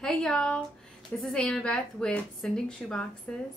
Hey y'all, this is Annabeth with Sending Shoeboxes.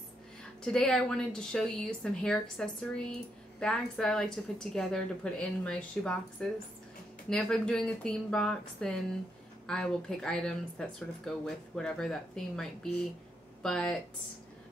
Today I wanted to show you some hair accessory bags that I like to put together to put in my shoeboxes. Now if I'm doing a theme box then I will pick items that sort of go with whatever that theme might be. But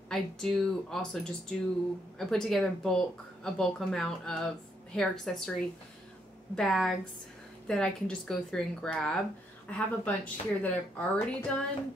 I do also just do, I put together bulk, a bulk amount of hair accessory bags that I can just go through and grab. I have a bunch here that I've already done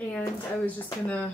and I was just gonna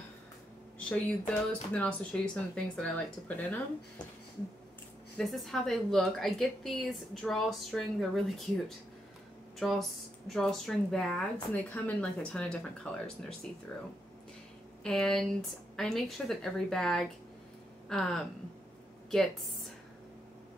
show you those but then also show you some of the things that I like to put in them. This is how they look. I get these drawstring, they're really cute, draw, drawstring bags and they come in like a ton of different colors and they're see-through. And I make sure that every bag um, gets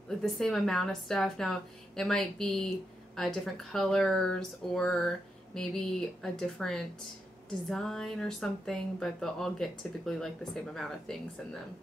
the same amount of stuff. Now, it might be uh, different colors or maybe a different design or something, but they'll all get typically like the same amount of things in them.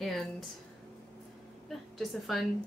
And yeah, just a fun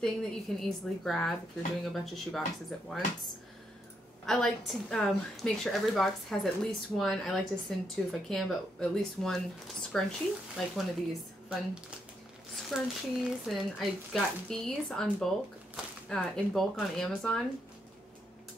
thing that you can easily grab if you're doing a bunch of shoe boxes at once. I like to um, make sure every box has at least one, I like to send two if I can, but at least one scrunchie, like one of these fun scrunchies. And I got these on bulk uh, in bulk on Amazon.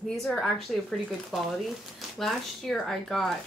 These are actually a pretty good quality. Last year I got,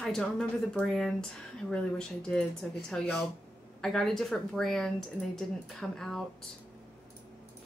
I don't remember the brand. I really wish I did so I could tell y'all. I got a different brand and they didn't come out.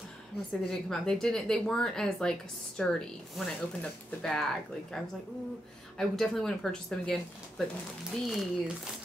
I want to say they didn't come out. They didn't, they weren't as like sturdy when I opened up the bag. Like I was like, ooh, I definitely wouldn't purchase them again. But these,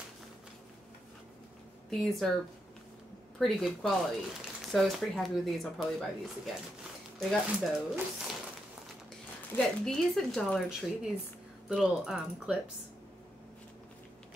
these are pretty good quality. So I was pretty happy with these. I'll probably buy these again. I got those. I got these at Dollar Tree, these little um, clips.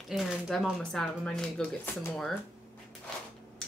And I'm almost out of them. I need to go get some more.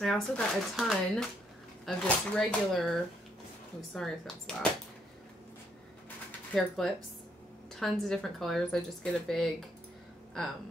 I also got a ton of just regular, oh sorry if that's loud, hair clips. Tons of different colors. I just get a big, um,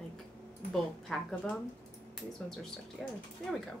like, bulk pack of them. These ones are stuck together. There we go.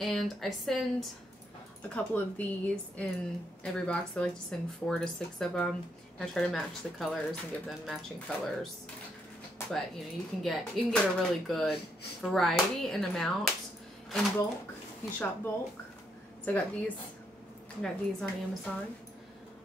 And I send a couple of these in every box. I like to send four to six of them. I try to match the colors and give them matching colors. But you know, you can get you can get a really good variety and amount in bulk. You shop bulk. So I got these I got these on Amazon.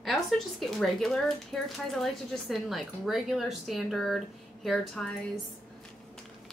I also just get regular hair ties. I like to just send like regular standard hair ties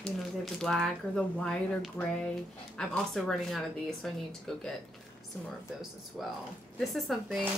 you know, they have the black or the white or gray. I'm also running out of these, so I need to go get some more of those as well. This is something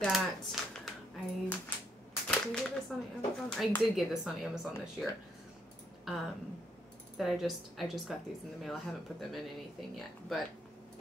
that I, did get this on Amazon? I did get this on Amazon this year. Um, that I just, I just got these in the mail. I haven't put them in anything yet, but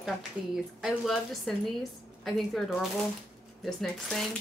got these. I love to send these. I think they're adorable. This next thing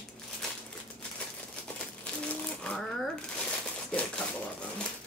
are, let's get a couple of them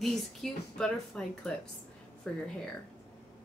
these cute butterfly clips for your hair.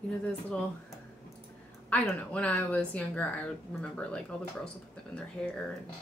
You know those little, I don't know, when I was younger I remember like all the girls would put them in their hair and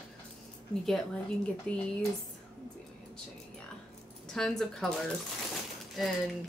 you get like, you can get these, yeah, tons of colors and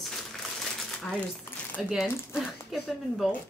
I just, again, get them in bulk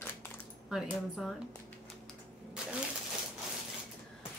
on Amazon.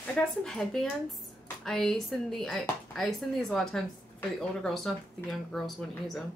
I got some headbands. I send the I, I send these a lot of times for the older girls. Not that the younger girls wouldn't use them,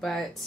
but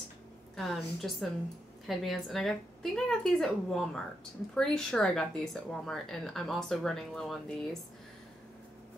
um, just some headbands. And I got, think I got these at Walmart. I'm pretty sure I got these at Walmart, and I'm also running low on these.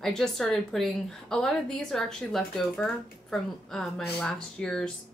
I just started putting, a lot of these are actually left over from uh, my last year's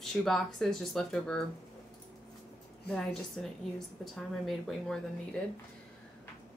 shoe boxes, just left over that I just didn't use at the time. I made way more than needed.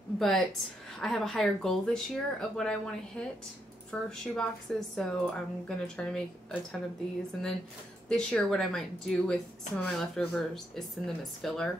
But I have a higher goal this year of what I want to hit for shoe boxes, so I'm going to try to make a ton of these. And then this year what I might do with some of my leftovers is send them as filler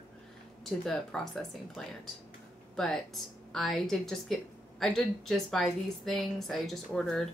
to the processing plant. But I did just get, I did just buy these things. I just ordered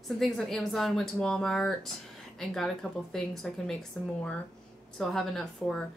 some things on Amazon, went to Walmart, and got a couple things so I can make some more. So I'll have enough for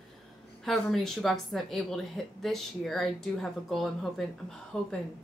however many shoe boxes I'm able to hit this year. I do have a goal. I'm hoping, I'm hoping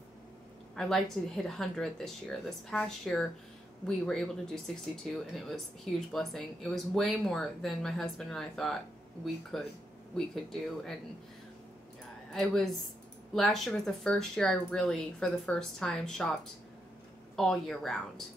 I'd like to hit 100 this year. This past year, we were able to do 62, and it was a huge blessing. It was way more than my husband and I thought we could we could do, and I was last year was the first year I really, for the first time, shopped all year round.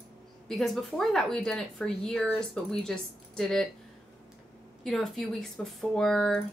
Because before that, we had done it for years, but we just did it, you know, a few weeks before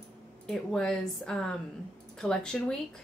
it was um, collection week.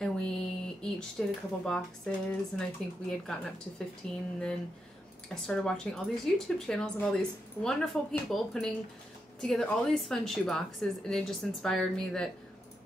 And we each did a couple boxes, and I think we had gotten up to 15. And then I started watching all these YouTube channels of all these wonderful people putting together all these fun shoe boxes, and it just inspired me that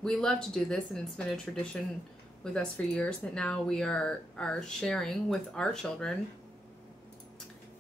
we love to do this, and it's been a tradition with us for years that now we are are sharing with our children.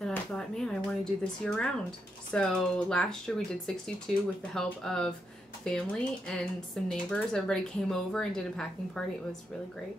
And I thought, man, I want to do this year round. So last year we did 62 with the help of family and some neighbors. Everybody came over and did a packing party. It was really great.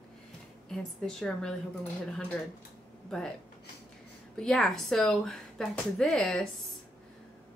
And so this year I'm really hoping we hit 100. But but yeah, so back to this.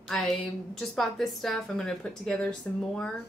I just bought this stuff. I'm going to put together some more.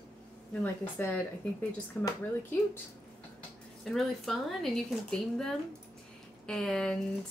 And like I said, I think they just come out really cute and really fun and you can theme them. And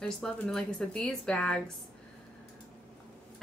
I just love them. And like I said, these bags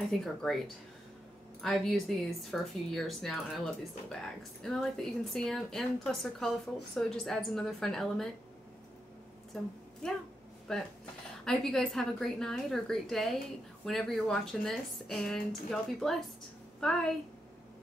I think are great. I've used these for a few years now and I love these little bags. And I like that you can see them and plus they're colorful so it just adds another fun element. So yeah, but I hope you guys have a great night or a great day whenever you're watching this and y'all be blessed. Bye!